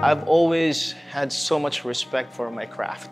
I've always had so much respect for my craft.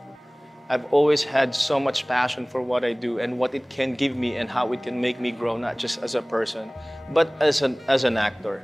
I've always had so much passion for what I do and what it can give me and how it can make me grow, not just as a person, but as an, as an actor.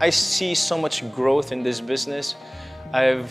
I see so much growth in this business. I've,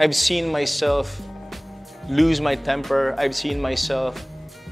I've seen myself lose my temper. I've seen myself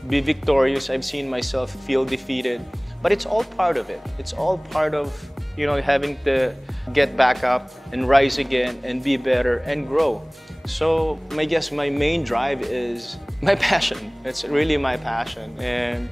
be victorious. I've seen myself feel defeated. But it's all part of it. It's all part of, you know, having to get back up and rise again and be better and grow. So I guess my main drive is my passion. It's really my passion. And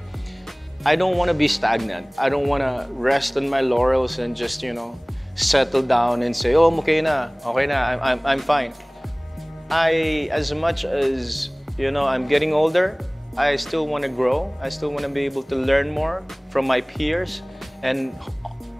I don't want to be stagnant. I don't want to rest on my laurels and just, you know, settle down and say, oh, okay na, okay na, I'm, I'm, I'm fine. I, as much as, you know, I'm getting older, I still want to grow. I still want to be able to learn more from my peers and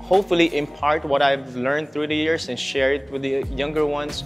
hopefully impart what I've learned through the years and share it with the younger ones.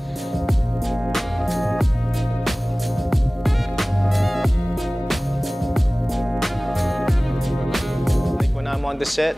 Like when I'm on the set,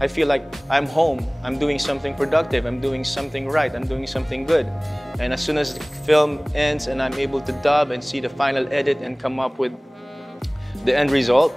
I feel like I'm home. I'm doing something productive. I'm doing something right. I'm doing something good. And as soon as the film ends and I'm able to dub and see the final edit and come up with the end result,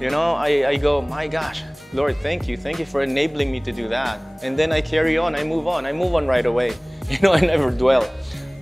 you know, I, I go, my gosh, Lord, thank you. Thank you for enabling me to do that. And then I carry on, I move on. I move on right away. You know, I never dwell.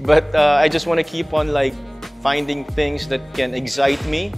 But uh, I just want to keep on like finding things that can excite me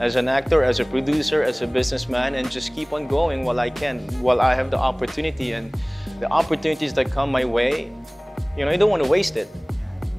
as an actor, as a producer, as a businessman, and just keep on going while I can, while I have the opportunity. And the opportunities that come my way, you know, I don't want to waste it.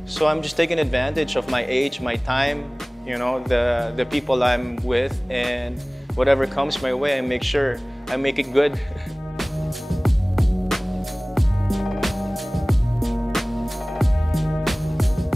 So I'm just taking advantage of my age, my time, you know, the, the people I'm with, and whatever comes my way, I make sure I make it good.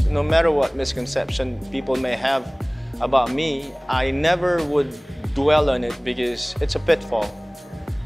no matter what misconception people may have about me, I never would dwell on it because it's a pitfall.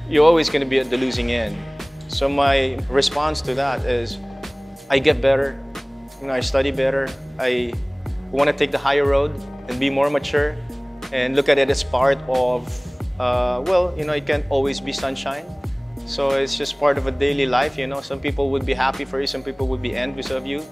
You're always going to be at the losing end. So my response to that is I get better, you know, I study better, I want to take the higher road and be more mature and look at it as part of, uh, well, you know, it can't always be sunshine. So it's just part of a daily life, you know. Some people would be happy for you, some people would be envious of you,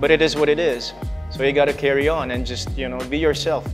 but it is what it is. So you got to carry on and just, you know, be yourself.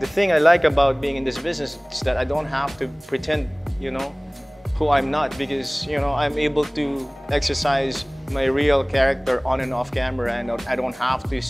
The thing I like about being in this business is that I don't have to pretend, you know, who I'm not because, you know, I'm able to exercise my real character on and off camera and I don't have to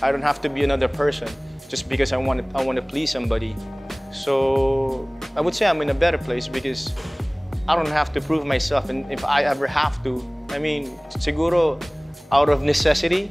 I don't have to be another person just because I want to I want to please somebody. So I would say I'm in a better place because I don't have to prove myself and if I ever have to, I mean, seguro out of necessity,